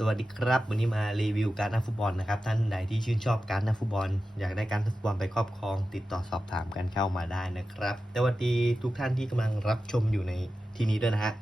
สวัสดีครับ วันนี้มารีวิวการนักฟุตบอลนะครับ ท่านใดที่ชื่นชอบการนักฟุตบอล อยากได้การนักฟุตบอลไปครอบครอง ติดต่อสอบถามกันเข้ามาได้นะครับแต่วันดีทุกท่านที่กำลังรับชมอยู่ในที่นี้ด้วยนะฮะ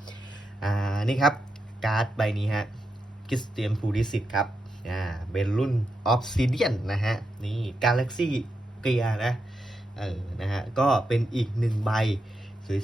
อ่านี่ครับการ์ดใบนี้ฮะคริสเตียนพูดิสิตครับอ่าเป็นรุ่นออฟซิเดียนนะฮะนี่กาแล็กซี่เกียนะเออนะฮะก็เป็นอีกหนึ่งใบ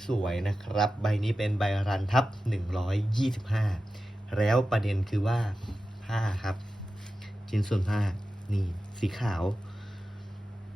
สวยๆนะครับ ใบนี้เป็นใบรันทับ 125 แล้วประเด็นคือว่าผ้าครับชิ้นส่วนผ้านี่สีขาว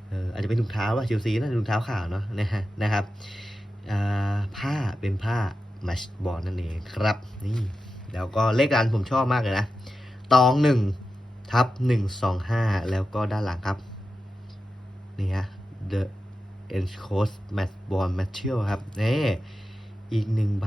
เอออาจจะเป็นถุงเท้าว่าเชลซีน่าจะถุงเท้าขาวเนาะนะฮะนะครับผ้าเป็นผ้าแมชบอลนั่นเองครับ นี่ แล้วก็เลขรันผมชอบมากเลยนะตองหนึ่งทับหนึ่งสองห้าแล้วก็ด้านหลังครับ นี่ฮะ The e n c o s e Match Ball Material ครับนี่ อีกหนึ่งใบ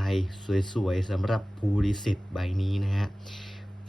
สวยๆสำหรับภูริสิทธิ์ใบนี้นะฮะ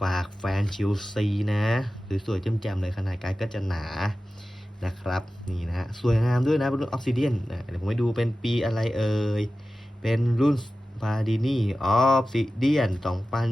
ฝากแฟนชิลซีนะสวยๆจำๆเลยขนาดการก็จะหนานะครับนี่นะฮะสวยงามด้วยนะเป็นรุ่นออฟซิเดียนนะเดี๋ยวผมไปดูเป็นปีอะไรเอ่ย เป็นรุ่นพาดินี่ออฟซิเดียน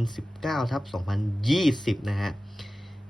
2019ทับ2020 นะฮะ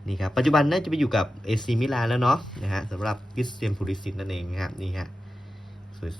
นี่ครับ ปัจจุบันน่าจะไปอยู่กับเอซีมิลานแล้วเนาะนะฮะสำหรับคริสเตียนพูริสิตนั่นเองนะครับนี่ฮะ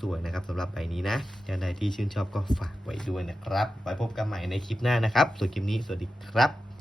สวยๆนะครับสำหรับใบนี้นะท่านใดที่ชื่นชอบก็ฝากไว้ด้วยนะครับ ไว้พบกันใหม่ในคลิปหน้านะครับส่วนคลิปนี้สวัสดีครับ